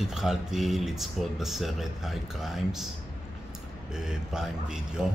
התחלתי לצפות בסרט היי קריימס בפריים וידאו.